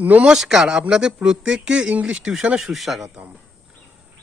নমস্কার, আপনাদের প্রত্যেককে ইংলিশ টিউশনে সুস্বাগতম।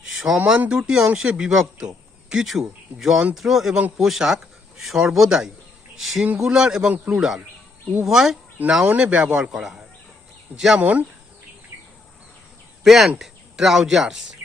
সমান দুটি অংশে বিভক্ত, কিছু যন্ত্র এবং পোশাক সর্বদাই সিঙ্গুলার এবং প্লুরাল, উভয় নাউনে ব্যবহার করা হয়। যেমন, প্যান্ট, ট্রাউজার্স।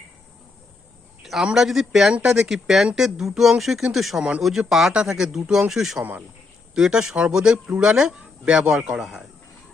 আমরা যদি প্যান্টটা দেখি, প্যান্টের দুটো অংশই কিন্তু সমান, ওই যে পাটা থাকে, দুটো অংশই সমান। তো এটা সর্বদাই প্লুরালে ব্যবহার করা হয়।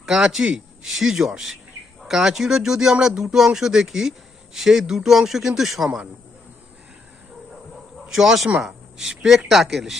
কাঁচি সিজর্স কাঁচিরও যদি আমরা দুটো অংশ দেখি, সেই দুটো অংশ কিন্তু সমান। চশমা স্পেকটাকেলস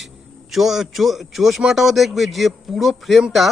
চশমাটাও দেখবে যে পুরো ফ্রেমটা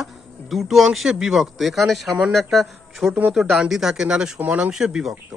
দুটো অংশে বিভক্ত। এখানে সামান্য একটা ছোট মতো ডান্ডি থাকে, নাহলে সমান অংশে বিভক্ত।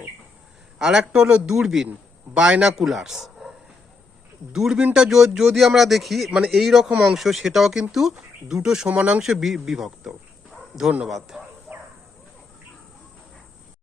আর একটা হলো দূরবীন বাইনাকুলার্স দূরবীনটা যদি আমরা দেখি মানে এই রকম অংশ, সেটাও কিন্তু দুটো সমান অংশে বিভক্ত। ধন্যবাদ।